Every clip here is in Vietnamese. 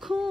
khô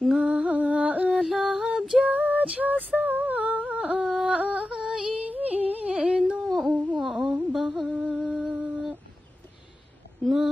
ngờ la ja cha sa nô ba nga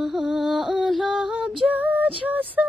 la ja cha sa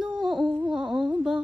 nô ba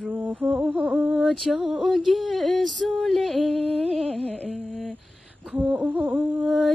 ro cho Giêsu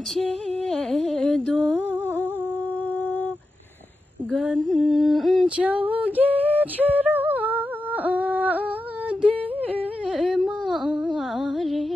che do gan chao ge che ra de ma re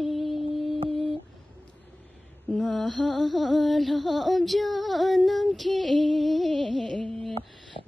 nga la janam ke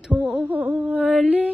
to le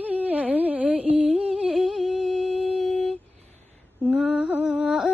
i nga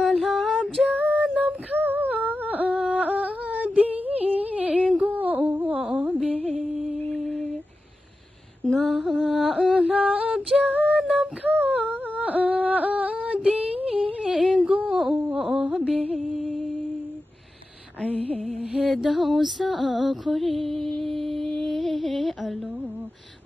نهى، ارجع، 边，哎，都是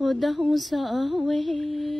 نديه، نقول: